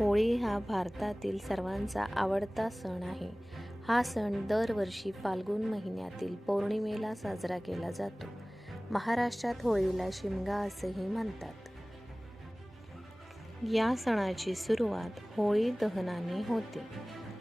होळी हा भारतातील सर्वांचा आवडता सण आहे. हा सण दरवर्षी फाल्गुन महिन्यातील पौर्णिमेला साजरा केला जातो. महाराष्ट्रात होळीला शिमगा असेही म्हणतात. या सणाची सुरुवात होळी दहनाने होते.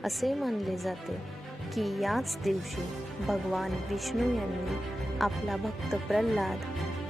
असे मानले जाते की याच दिवशी भगवान विष्णू यांनी आपला भक्त प्रल्हाद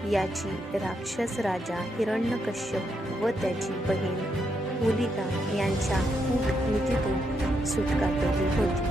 याची राक्षस राजा हिरण्यकश्यप व त्याची बहीण होलिका यांच्या कूटनीतीतून सुटका केली होती.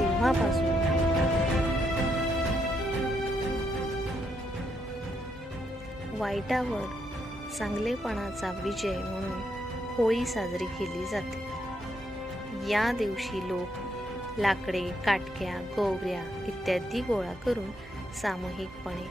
तेव्हापासून वाईटावर चांगलेपणाचा विजय म्हणून होळी साजरी केली जाते. या दिवशी लोक लाकडे काटक्या गोवऱ्या इत्यादी गोळा करून सामूहिकपणे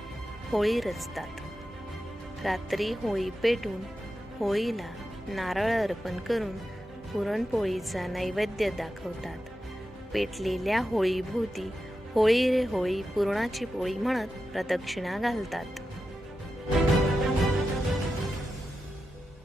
होळी रचतात. रात्री होळी पेटून होळीला नारळ अर्पण करून पुरणपोळीचा नैवेद्य दाखवतात. पेटलेल्या होळीभोवती होळी रे होळी पुरणाची पोळी म्हणत प्रदक्षिणा घालतात.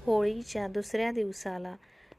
होळीच्या दुसऱ्या दिवसाला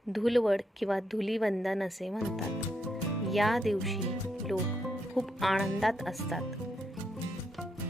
धुलवड किंवा धुलीवंदन असे म्हणतात. या दिवशी लोक खूप आनंदात असतात.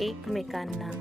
एकमेकांना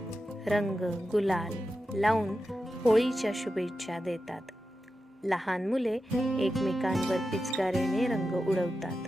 रंग गुलाल लावून होळीच्या शुभेच्छा देतात. लहान मुले एकमेकांवर पिचकारीने रंग उडवतात.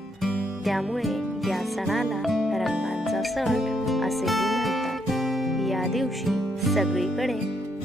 त्यामुळे या सणाला रंगांचा सण असेही म्हणतात. या दिवशी सगळीकडे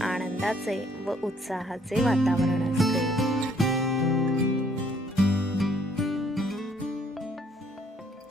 आनंदाचे व उत्साहाचे वातावरण असते.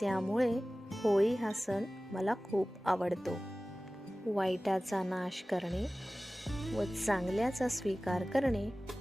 त्यामुळे होळी हा सण मला खूप आवडतो. वाईटाचा नाश करणे व चांगल्याचा स्वीकार करणे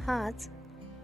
हाच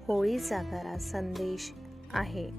होळीचा खरा संदेश आहे.